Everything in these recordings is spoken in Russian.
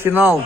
финал.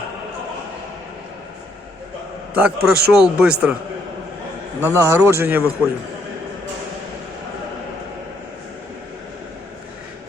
Так прошел быстро. На нагородження виходимо.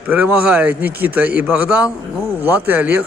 Перемагають Никита и Богдан. Ну, Влад и Олег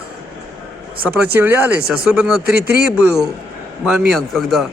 сопротивлялись. Особенно 3-3 был момент, когда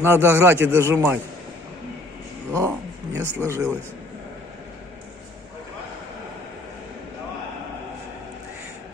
надо играть и дожимать. Но не сложилось.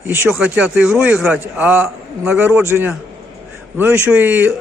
Еще хотят игру играть, а нагородження. Ну, еще и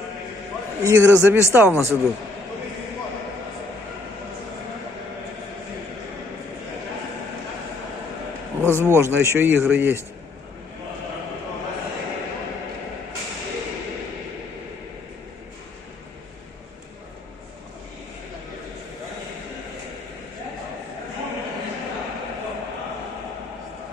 игры за места у нас идут. Возможно, еще игры есть.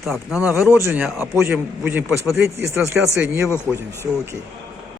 Так, на нагородження, а потім будемо посмотреть, із трансляції не виходимо. Все окей.